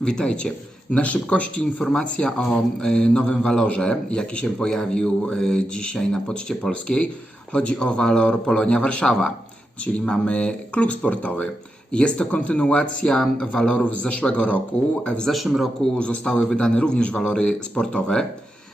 Witajcie. Na szybkości informacja o y, nowym walorze, jaki się pojawił y, dzisiaj na Poczcie Polskiej. Chodzi o walor Polonia Warszawa, czyli mamy klub sportowy. Jest to kontynuacja walorów z zeszłego roku. W zeszłym roku zostały wydane również walory sportowe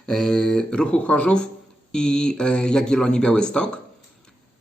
y, Ruchu Chorzów i Jagiellonii Białystok.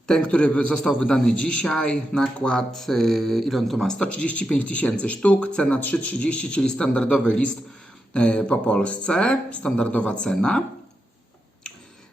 Ten, który został wydany dzisiaj, nakład, yy, ile on to ma? 135 tysięcy sztuk, cena 3,30, czyli standardowy list yy, po Polsce, standardowa cena.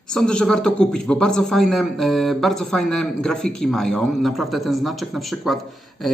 Sądzę, że warto kupić, bo bardzo fajne, e, bardzo fajne grafiki mają. Naprawdę ten znaczek na przykład e,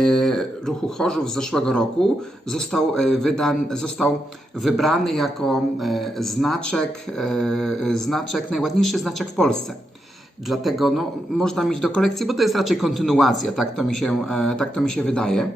ruchu Chorzów z zeszłego roku został, e, został wybrany jako e, znaczek, e, znaczek, najładniejszy znaczek w Polsce. Dlatego no, można mieć do kolekcji, bo to jest raczej kontynuacja, tak to mi się, e, tak to mi się wydaje.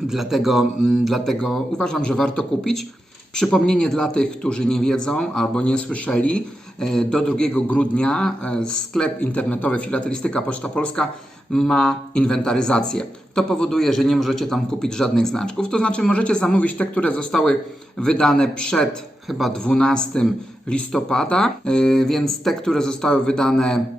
Dlatego, mm, dlatego uważam, że warto kupić. Przypomnienie dla tych, którzy nie wiedzą albo nie słyszeli, e, do 2 grudnia e, sklep internetowy Filatelistyka Poczta Polska ma inwentaryzację. To powoduje, że nie możecie tam kupić żadnych znaczków. To znaczy, możecie zamówić te, które zostały wydane przed chyba 12 listopada, e, więc te, które zostały wydane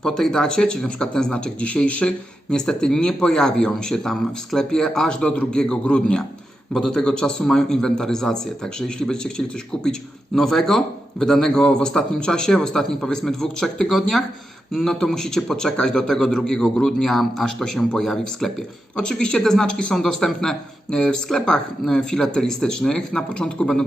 po tej dacie, czyli na przykład ten znaczek dzisiejszy, niestety nie pojawią się tam w sklepie aż do 2 grudnia, bo do tego czasu mają inwentaryzację. Także jeśli będziecie chcieli coś kupić nowego, wydanego w ostatnim czasie, w ostatnich powiedzmy dwóch, trzech tygodniach, no to musicie poczekać do tego 2 grudnia, aż to się pojawi w sklepie. Oczywiście te znaczki są dostępne e, w sklepach e, filatelistycznych. Na początku będą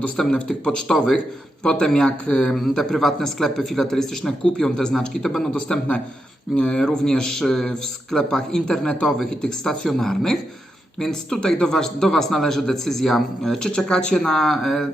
dostępne w tych pocztowych. Potem jak e, te prywatne sklepy filatelistyczne kupią te znaczki, to będą dostępne również w sklepach internetowych i tych stacjonarnych. Więc tutaj do was, do was należy decyzja, e, czy czekacie na e,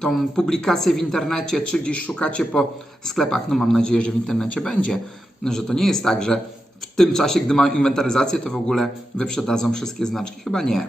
tą publikację w internecie, czy gdzieś szukacie po sklepach. No mam nadzieję, że w internecie będzie, no, że to nie jest tak, że w tym czasie, gdy mają inwentaryzację, to w ogóle wyprzedadzą wszystkie znaczki. Chyba nie.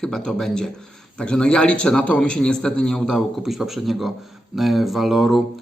Chyba to będzie. Także no ja liczę na to, bo mi się niestety nie udało kupić poprzedniego e, waloru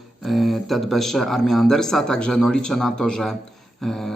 Besze Armia Andersa, także no liczę na to, że,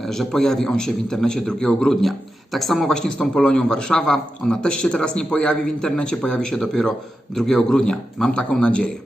że pojawi on się w internecie 2 grudnia. Tak samo właśnie z tą Polonią Warszawa, ona też się teraz nie pojawi w internecie, pojawi się dopiero 2 grudnia. Mam taką nadzieję.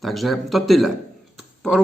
Także to tyle. Po,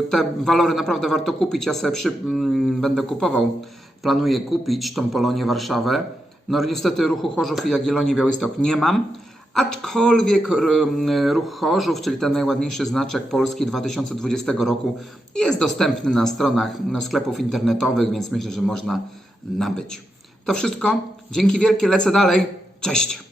y, te walory naprawdę warto kupić. Ja sobie przy, mm, będę kupował. Planuję kupić tą Polonię Warszawę. No niestety ruchu Chorzów i Jagiellonii Białystok nie mam. Aczkolwiek r- ruch Chorzów, czyli ten najładniejszy znaczek Polski 2020 roku, jest dostępny na stronach sklepów internetowych, więc myślę, że można nabyć. To wszystko. Dzięki wielkie, lecę dalej. Cześć!